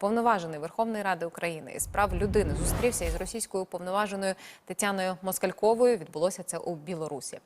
уповноважений Верховної Ради України із прав людини зустрівся із російською уповноваженою Тетяною Москальковою. Відбулося це у Білорусі.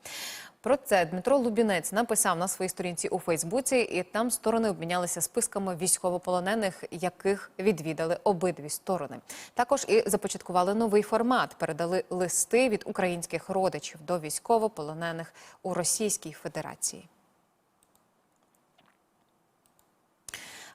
Про це Дмитро Лубінець написав на своїй сторінці у Фейсбуці, і там сторони обмінялися списками військовополонених, яких відвідали обидві сторони. Також і започаткували новий формат. Передали листи від українських родичів до військовополонених у Російській Федерації.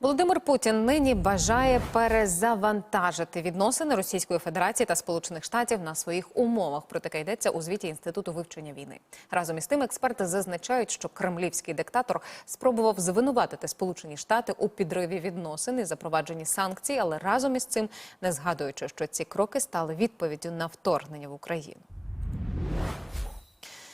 Володимир Путін нині бажає перезавантажити відносини Російської Федерації та Сполучених Штатів на своїх умовах. Про таке йдеться у звіті інституту вивчення війни. Разом із тим, експерти зазначають, що кремлівський диктатор спробував звинуватити Сполучені Штати у підриві відносин і запровадженні санкцій, але разом із цим не згадуючи, що ці кроки стали відповіддю на вторгнення в Україну.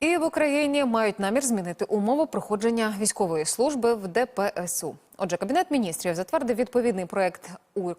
І в Україні мають намір змінити умови проходження військової служби в ДПСУ. Отже, кабінет міністрів затвердив відповідний проект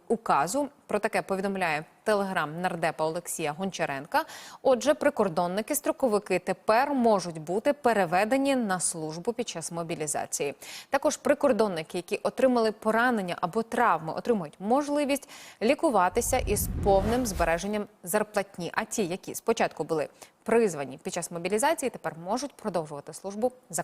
указу. Про таке повідомляє телеграм нардепа Олексія Гончаренка. Отже, прикордонники, строковики тепер можуть бути переведені на службу під час мобілізації. Також прикордонники, які отримали поранення або травми, отримують можливість лікуватися із повним збереженням зарплатні. А ті, які спочатку були призвані під час мобілізації, тепер можуть продовжувати службу за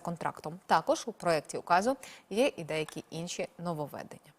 контрактом. Також у проєкті указу є і деякі інші нововведення.